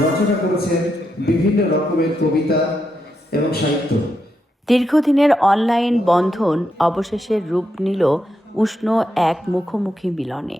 রচনা করেছেন বিভিন্ন রকমের কবিতা এবং সাহিত্য। দীর্ঘদিনের অনলাইন বন্ধন অবশেষে রূপ নিল উষ্ণ এক মুখোমুখি মিলনে।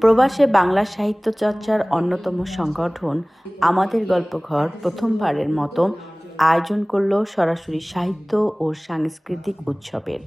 প্রবাসে বাংলা সাহিত্য চর্চার অন্যতম সংগঠন আমাদের গল্পঘর প্রথমবারের মতো আয়োজন করল সরাসরি সাহিত্য ও সাংস্কৃতিক উৎসবের।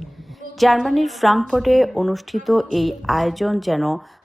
জার্মানির ফ্রাঙ্কফোর্টে অনুষ্ঠিত এই আয়োজন যেন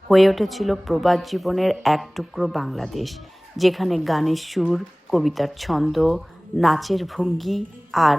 হয়ে উঠেছিল প্রবাস জীবনের এক টুকরো বাংলাদেশ। যেখানে গানের সুর, কবিতার ছন্দ, নাচের ভঙ্গি আর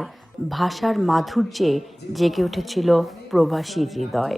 ভাষার মাধুর্যে জেগে উঠেছিল প্রবাসী হৃদয়।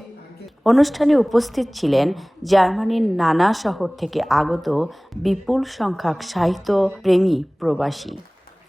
অনুষ্ঠানে উপস্থিত ছিলেন জার্মানির নানা শহর থেকে আগত বিপুল সংখ্যক সাহিত্য প্রেমী প্রবাসী।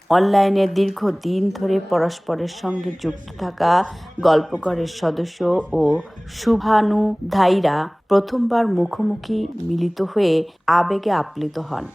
অনলাইনে দীর্ঘ দিন ধরে পরস্পরের সঙ্গে যুক্ত থাকা গল্পকরের সদস্য ও শুভানুধায়ীরা প্রথমবার মুখোমুখি মিলিত হয়ে আবেগে আপ্লুত হন।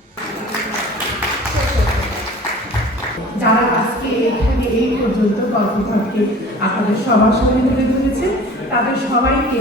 যারা আজকে এখানে এই পর্যন্ত গল্পঘরকে আপনাদের সবার সামনে তুলে ধরেছে তাদের সবাইকে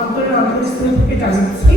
অন্তরের অন্তরস্থল থেকে জানাচ্ছি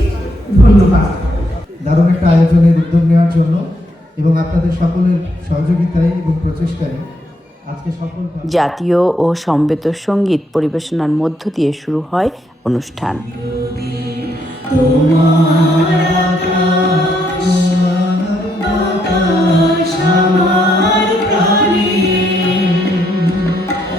ধন্যবাদ। দারুণ একটা আয়োজনের উদ্যোগ নেওয়ার জন্য এবং আপনাদের সকলের সহযোগিতায় এবং প্রচেষ্টায় আজকে সফল জাতীয় ও সমবেত সংগীত পরিবেশনার মধ্য দিয়ে শুরু হয় অনুষ্ঠান।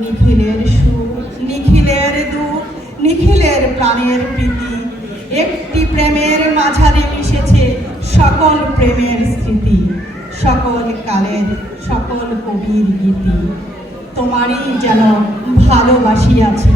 নিখিলের সুর, নিখিলের দুঃখ নিখিলের প্রাণের প্রীতি, একটি প্রেমের মাঝারে মিশেছে সকল প্রেমের স্মৃতি, সকল কালের, সকল কবির গীতি। তোমারই যেন ভালোবাসিয়াছি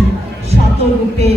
শতরূপে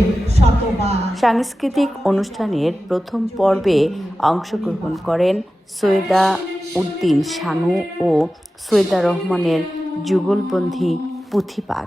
সাংস্কৃতিক অনুষ্ঠানের প্রথম পর্বে অংশগ্রহণ করেন সৈয়দা উদ্দিন শানু ও সৈয়দা রহমানের যুগলবন্ধী পুঁথিপাঠ।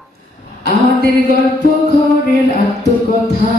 আমাদের গল্প ঘরের আত্মকথা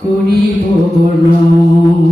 করিব বর্ণন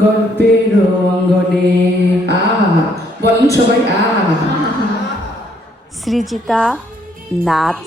গল্পের অঙ্গনে আ বলেন সবাই আ সৃজিতা নাচ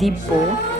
দিব্য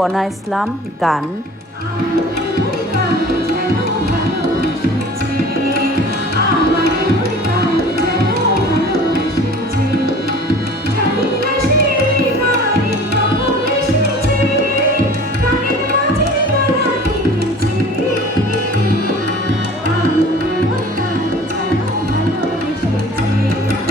কনা ইসলাম গান।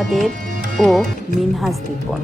নির্মিকাদের ও মিনহাজ দীপন।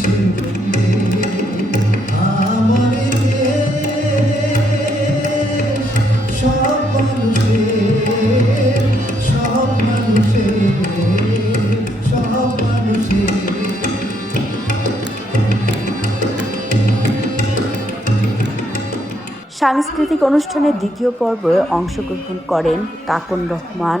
সাংস্কৃতিক অনুষ্ঠানের দ্বিতীয় পর্বে অংশগ্রহণ করেন কাকন রহমান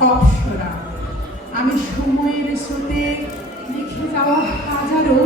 অপ্সরা। আমি সময়ের স্রোতে লিখে যাওয়া হাজারো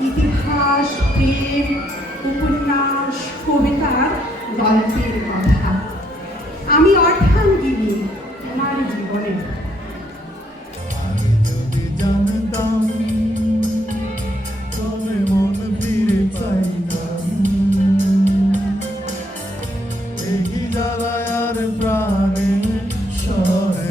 ইতিহাস, প্রেম, উপন্যাস, কবিতার গল্পের কথা।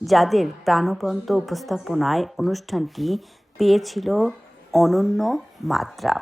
যাদের প্রাণবন্ত উপস্থাপনায় অনুষ্ঠানটি পেয়েছিল অনন্য মাত্রা।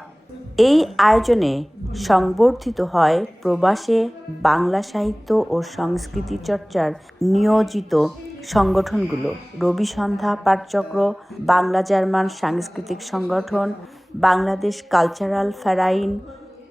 এই আয়োজনে সংবর্ধিত হয় প্রবাসে বাংলা সাহিত্য ও সংস্কৃতি চর্চার নিয়োজিত সংগঠনগুলো। রবি সন্ধ্যা পাঠচক্র বাংলা জার্মান সাংস্কৃতিক সংগঠন, বাংলাদেশ কালচারাল ফেরাইন,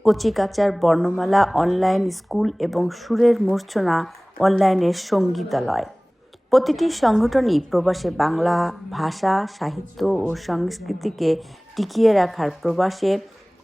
কচিকাচার বর্ণমালা, অনলাইন স্কুল এবং সুরের মূর্ছনা, অনলাইনের সঙ্গীতালয়। প্রতিটি সংগঠনই প্রবাসে বাংলা ভাষা, সাহিত্য ও সংস্কৃতিকে টিকিয়ে রাখার প্রবাসে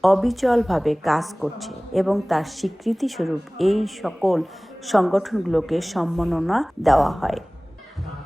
অবিচলভাবে কাজ করছে এবং তার স্বীকৃতিস্বরূপ এই সকল সংগঠনগুলোকে সম্মাননা দেওয়া হয়।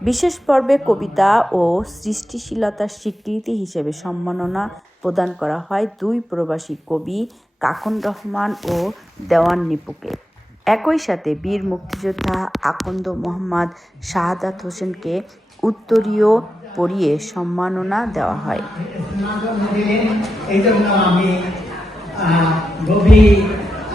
বিশেষ পর্বে কবিতা ও সৃষ্টিশীলতার স্বীকৃতি হিসেবে সম্মাননা প্রদান করা হয় দুই প্রবাসী কবি কাকন রহমান ও দেওয়ান নিপুকে। একই সাথে বীর মুক্তিযোদ্ধা আকন্দ মোহাম্মদ শাহাদাত হোসেনকে উত্তরীয় পরিয়ে সম্মাননা দেওয়া হয়।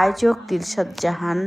আয়োজক দিলশাদ জাহান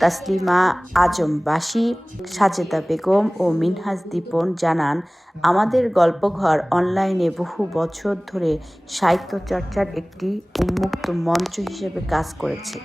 তাসলিমা আজম বাসি সাজেদা বেগম ও মিনহাজ দীপন জানান, আমাদের গল্পঘর অনলাইনে বহু বছর ধরে সাহিত্য চর্চার একটি উন্মুক্ত মঞ্চ হিসেবে কাজ করেছে।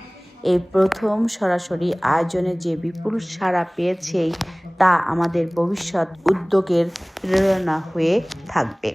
এই প্রথম সরাসরি আয়োজনে যে বিপুল সাড়া পেয়েছেই তা আমাদের ভবিষ্যৎ উদ্যোগের প্রেরণা হয়ে থাকবে।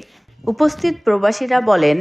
উপস্থিত প্রবাসীরা বলেন,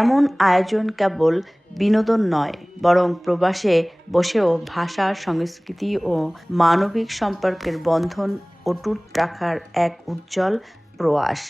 এমন আয়োজন কেবল বিনোদন নয়, বরং প্রবাসে বসেও ভাষা, সংস্কৃতি ও মানবিক সম্পর্কের বন্ধন অটুট রাখার এক উজ্জ্বল প্রয়াস।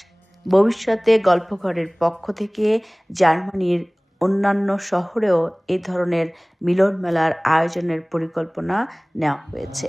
ভবিষ্যতে গল্পঘরের পক্ষ থেকে জার্মানির অন্যান্য শহরেও এ ধরনের মিলন মেলার আয়োজনের পরিকল্পনা নেওয়া হয়েছে।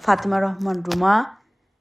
Fatima Rahman Ruma,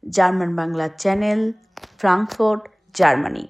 German Bangla channel, Frankfurt, Germany.